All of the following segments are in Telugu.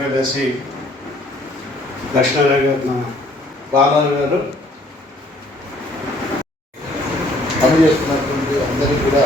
కార్యదర్శి లక్ష్మణరావు గారు మన బాలాజీ గారు. పనిచేస్తున్నటువంటి అందరికీ కూడా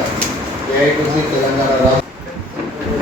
ఏఐటీసీ తెలంగాణ రాష్ట్ర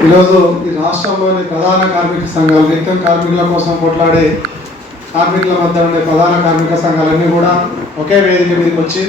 ఈరోజు ఈ రాష్ట్రంలోని ప్రధాన కార్మిక సంఘాలు నిత్యం కార్మికుల కోసం కొట్లాడే కార్మికుల మధ్య ఉండే ప్రధాన కార్మిక సంఘాలన్నీ కూడా ఒకే వేదిక మీదకి వచ్చి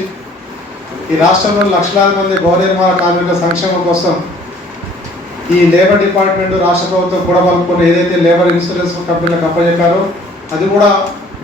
ఈ రాష్ట్రంలో లక్షలాది మంది నిర్మాణ కార్మికుల సంక్షేమం కోసం ఈ లేబర్ డిపార్ట్మెంట్ రాష్ట్ర ప్రభుత్వం కూడా పలుకుని ఏదైతే లేబర్ ఇన్సూరెన్స్ కంపెనీలకు అప్పచెప్పారో అది కూడా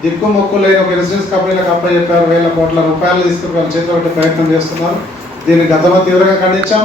దిక్కుమొక్కు లేని ఒక ఇన్సూరెన్స్ కంపెనీలకు అప్పచెప్పారు. వేల కోట్ల రూపాయలు తీసుకుని వాళ్ళ చేతిలో పెట్టే ప్రయత్నం చేస్తున్నారు. దీన్ని గతంలో తీవ్రంగా ఖండించాం.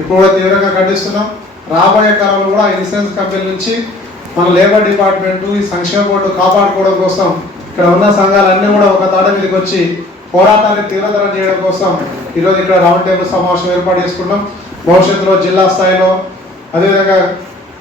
ఇప్పుడు కూడా తీవ్రంగా ఖండిస్తున్నాం. రాబోయే కాలంలో కూడా ఇన్సూరెన్స్ కంపెనీ నుంచి మన లేబర్ డిపార్ట్మెంట్ ఈ సంక్షేమ బోర్డు కాపాడుకోవడం కోసం ఇక్కడ ఉన్న సంఘాలన్నీ కూడా ఒక తాడ మీదకి వచ్చి పోరాటాన్ని తీవ్రతరం చేయడం కోసం ఈరోజు ఇక్కడ రౌండ్ టేబుల్ సమావేశం ఏర్పాటు చేసుకున్నాం. భవిష్యత్తులో జిల్లా స్థాయిలో అదేవిధంగా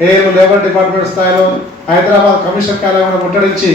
ఏఎం లేబర్ డిపార్ట్మెంట్ స్థాయిలో హైదరాబాద్ కమిషన్ కార్యాలయం ముట్టడించి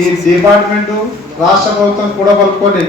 ఈ డిపార్ట్మెంటు రాష్ట్ర ప్రభుత్వం కూడా పలుకొని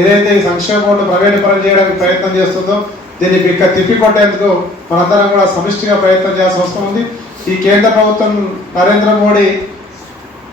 ఏదైతే ఈ సంక్షేమ బోర్డు ప్రైవేట్ పరం చేయడానికి ప్రయత్నం చేస్తుందో దీన్ని ఇక తిప్పికొట్టేందుకు మనందరం కూడా సమిష్టిగా ప్రయత్నం చేయాల్సిన అవసరం ఉంది. ఈ కేంద్ర ప్రభుత్వం నరేంద్ర మోడీ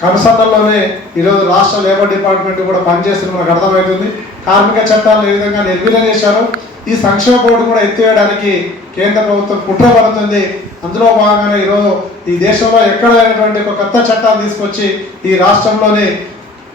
కనుసన్నల్లోనే ఈరోజు రాష్ట్ర లేబర్ డిపార్ట్మెంట్ కూడా పనిచేస్తుంది మనకు అర్థమవుతుంది. కార్మిక చట్టాలను ఏ విధంగా నిర్వీర్యం చేశారో ఈ సంక్షేమ బోర్డు కూడా ఎత్తివేయడానికి కేంద్ర ప్రభుత్వం కుట్ర పడుతుంది. అందులో భాగంగానే ఈరోజు ఈ దేశంలో ఎక్కడ లేనటువంటి ఒక కొత్త చట్టాలు తీసుకొచ్చి ఈ రాష్ట్రంలోని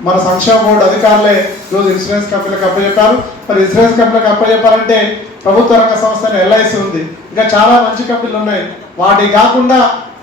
మన సంక్షేమ బోర్డు అధికారులే ఈరోజు ఇన్సూరెన్స్ కంపెనీలకు అప్పచెప్పారు. మరి ఇన్సూరెన్స్ కంపెనీలకు అప్పచెప్పారంటే ప్రభుత్వ రంగ సంస్థ ఎల్ఐసి ఉంది. ఇంకా చాలా మంచి కంపెనీలు ఉన్నాయి. వాటి కాకుండా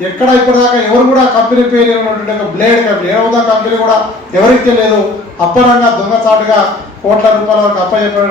ఎక్కడ ఇప్పటిదాకా ఎవరు కూడా కంపెనీ పేరు ఉన్నటువంటి ఒక బ్లేడ్ కంపెనీ ఏమవుతా కంపెనీ కూడా ఎవరికి తెలియదు. అప్పరంగా దొంగచాటుగా కోట్ల రూపాయల వరకు అప్పచెప్పడం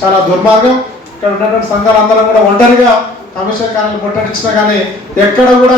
చాలా దుర్మార్గం. ఇక్కడ ఉన్నటువంటి సంఘాలందరం కూడా ఒంటరిగా కమిషన్ కార్యాలయం ముట్టడించినా కానీ ఎక్కడ కూడా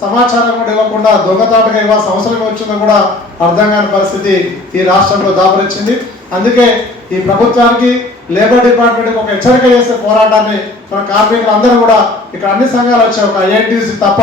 సమాచారం కూడా ఇవ్వకుండా దొంగతాటగా ఇవ్వాల్సిన అవసరం వచ్చిందో కూడా అర్థం కాని పరిస్థితి ఈ రాష్ట్రంలో దాపరించింది. అందుకే ఈ ప్రభుత్వానికి లేబర్ డిపార్ట్మెంట్కి ఒక హెచ్చరిక చేసే పోరాటాన్ని మన కార్మికులు అందరూ కూడా ఇక్కడ అన్ని సంఘాలు వచ్చాయి ఒక ఐఎన్టీసీ తప్ప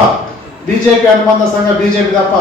బీజేపీ అనుబంధ సంఘం బీజేపీ తప్ప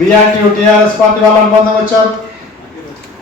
బీఆర్టీ టీఆర్ఎస్ పార్టీ వాళ్ళ అనుబంధం వచ్చారు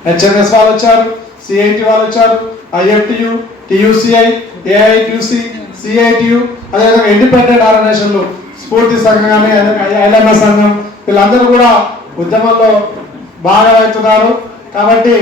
హెచ్ఎంఎస్ వాళ్ళు వచ్చారు సిఐటి వాళ్ళు వచ్చారు ఐఎఫ్టియు టీయూసీఐ ఏఐటియుసి సిఐటియు అదేవిధంగా ఇండిపెండెంట్ ఆర్గనైజేషన్లు స్ఫూర్తి సంఘం కానీ ఎల్ఎంఎస్ సంఘం వీళ్ళందరూ కూడా ఉద్యమంలో భాగమవుతున్నారు. కాబట్టి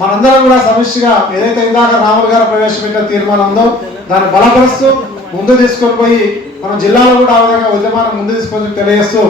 మనందరం కూడా సమిష్టిగా ఏదైతే ఇందాక రాములు గారు ప్రవేశపెట్టిన తీర్మానం ఉందో దాన్ని బలపరుస్తూ ముందు తీసుకొని పోయి మన జిల్లాలో కూడా ఆ విధంగా ఉద్యమాన్ని ముందు తీసుకొని తెలియజేస్తూ